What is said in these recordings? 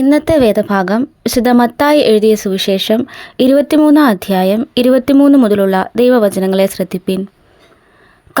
ഇന്നത്തെ വേദഭാഗം വിശുദ്ധ എഴുതിയ സുവിശേഷം ഇരുപത്തിമൂന്നാം അധ്യായം ഇരുപത്തിമൂന്ന് മുതലുള്ള ദൈവവചനങ്ങളെ ശ്രദ്ധിപ്പിൻ.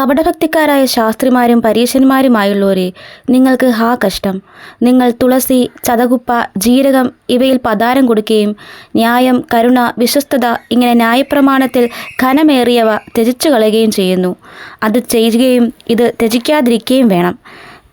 കപടഭക്തിക്കാരായ ശാസ്ത്രിമാരും പരീശന്മാരുമായുള്ളവരെ നിങ്ങൾക്ക് ഹാ കഷ്ടം. നിങ്ങൾ തുളസി ചതകുപ്പ ജീരകം ഇവയിൽ പതാരം കൊടുക്കുകയും ന്യായം കരുണ വിശ്വസ്തത ഇങ്ങനെ ന്യായപ്രമാണത്തിൽ ഘനമേറിയവ ത്യജിച്ചു കളയുകയും ചെയ്യുന്നു. അത് ചെയ്യുകയും ഇത് ത്യജിക്കാതിരിക്കുകയും വേണം.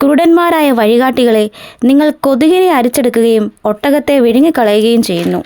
കുരുടന്മാരായ വഴികാട്ടികളെ നിങ്ങൾ കൊതുകിനെ അരിച്ചെടുക്കുകയും ഒട്ടകത്തെ വിഴുങ്ങിക്കളയുകയും ചെയ്യുന്നു.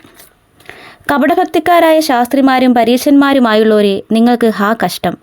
കപടഭക്തിക്കാരായ ശാസ്ത്രിമാരും പരീശന്മാരുമായുള്ളവരെ നിങ്ങൾക്ക് ഹാ കഷ്ടം.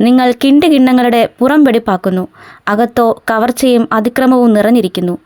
നിങ്ങൾ കിണ്ടുകിണ്ണങ്ങളുടെ പുറം വെടിപ്പാക്കുന്നു. അകത്തോ കവർച്ചയും അതിക്രമവും നിറഞ്ഞിരിക്കുന്നു.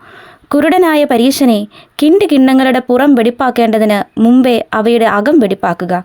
കുരുടനായ പരീശനെ കിണ്ടുകിണ്ണങ്ങളുടെ പുറം വെടിപ്പാക്കേണ്ടതിന് മുമ്പേ അവയുടെ അകം വെടിപ്പാക്കുക.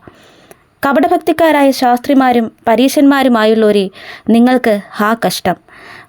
കപടഭക്തിക്കാരായ ശാസ്ത്രിമാരും പരീശന്മാരുമായുള്ളവരെ നിങ്ങൾക്ക് ഹാ കഷ്ടം.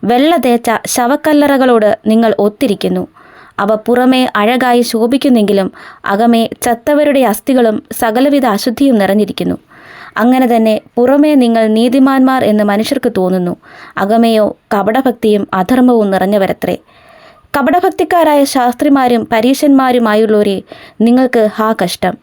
വെള്ള തേച്ച ശവക്കല്ലറകളോട് നിങ്ങൾ ഒത്തിരിക്കുന്നു. അവ പുറമേ അഴകായി ശോഭിക്കുന്നെങ്കിലും അകമേ ചത്തവരുടെ അസ്ഥികളും സകലവിധ അശുദ്ധിയും നിറഞ്ഞിരിക്കുന്നു. അങ്ങനെ തന്നെ പുറമേ നിങ്ങൾ നീതിമാന്മാർ എന്ന് മനുഷ്യർക്ക് തോന്നുന്നു. അകമേയോ കപടഭക്തിയും അധർമ്മവും നിറഞ്ഞവരത്രേ. കപടഭക്തിക്കാരായ ശാസ്ത്രിമാരും പരീശന്മാരുമായുള്ളവരെ നിങ്ങൾക്ക് ഹാ കഷ്ടം.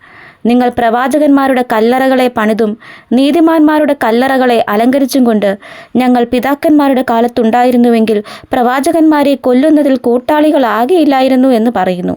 നിങ്ങൾ പ്രവാചകന്മാരുടെ കല്ലറകളെ പണിതും നീതിമാന്മാരുടെ കല്ലറകളെ അലങ്കരിച്ചും കൊണ്ട് ഞങ്ങൾ പിതാക്കന്മാരുടെ കാലത്തുണ്ടായിരുന്നുവെങ്കിൽ പ്രവാചകന്മാരെ കൊല്ലുന്നതിൽ കൂട്ടാളികളാകെയില്ലായിരുന്നു എന്ന് പറയുന്നു.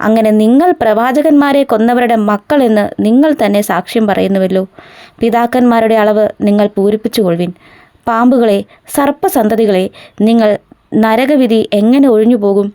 അങ്ങനെ നിങ്ങൾ പ്രവാചകന്മാരെ കൊന്നവരുടെ മക്കളെന്ന് നിങ്ങൾ തന്നെ സാക്ഷ്യം പറയുന്നുവല്ലോ. പിതാക്കന്മാരുടെ അളവ് നിങ്ങൾ പൂരിപ്പിച്ചുകൊള്ളുവിൻ. പാമ്പുകളെ സർപ്പസന്തതികളെ നിങ്ങൾ നരകവിധി എങ്ങനെ ഒഴിഞ്ഞു പോകും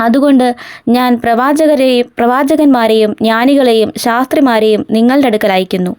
അതുകൊണ്ട് ഞാൻ പ്രവാചകരെയും പ്രവാചകന്മാരെയും ജ്ഞാനികളെയും ശാസ്ത്രിമാരെയും നിങ്ങളുടെ അടുക്കൽ അയക്കുന്നു.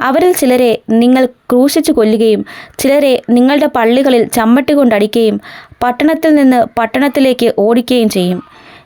അവരിൽ ചിലരെ നിങ്ങൾ ക്രൂശിച്ചു കൊല്ലുകയും ചിലരെ നിങ്ങളുടെ പള്ളികളിൽ ചമ്മട്ടി കൊണ്ടടിക്കുകയും പട്ടണത്തിൽ നിന്ന് പട്ടണത്തിലേക്ക് ഓടിക്കുകയും ചെയ്യും.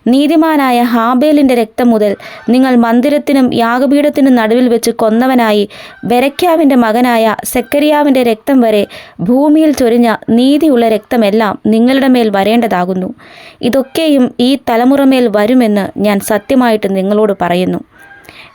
നീതിമാനായ ഹാബേലിന്റെ രക്തം മുതൽ നിങ്ങൾ മന്ദിരത്തിനും യാഗപീഠത്തിനും നടുവിൽ വെച്ച് കൊന്നവനായി ബെരക്യാവിന്റെ മകനായ സെക്കരിയാവിന്റെ രക്തം വരെ ഭൂമിയിൽ ചൊരിഞ്ഞ നീതിയുള്ള രക്തമെല്ലാം നിങ്ങളുടെ മേൽ വരേണ്ടതാകുന്നു. ഇതൊക്കെയും ഈ തലമുറമേൽ വരുമെന്ന് ഞാൻ സത്യമായിട്ട് നിങ്ങളോട് പറയുന്നു.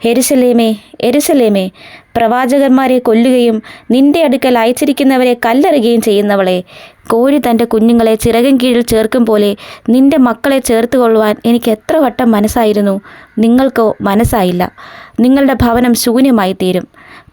എരുസലേമേ എരുസലേമേ പ്രവാചകന്മാരെ കൊല്ലുകയും നിന്റെ അടുക്കൽ അയച്ചിരിക്കുന്നവരെ കല്ലെറുകയും ചെയ്യുന്നവളെ. കോഴി തന്റെ കുഞ്ഞുങ്ങളെ ചിറകൻ കീഴിൽ ചേർക്കും പോലെ നിന്റെ മക്കളെ ചേർത്ത് കൊള്ളുവാൻ എനിക്ക് എത്ര വട്ടം മനസ്സായിരുന്നു. നിങ്ങൾക്കോ മനസ്സായില്ല. നിങ്ങളുടെ ഭവനം ശൂന്യമായി തീരും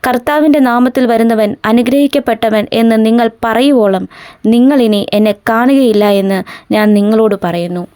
കർത്താവിന്റെ നാമത്തിൽ വരുന്നവൻ അനുഗ്രഹിക്കപ്പെട്ടവൻ എന്ന് നിങ്ങൾ പറയുവോളം നിങ്ങളിനി എന്നെ കാണുകയില്ല എന്ന് ഞാൻ നിങ്ങളോട് പറയുന്നു.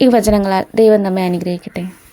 ഈ വചനങ്ങളാൽ ദൈവം നമ്മെ അനുഗ്രഹിക്കട്ടെ.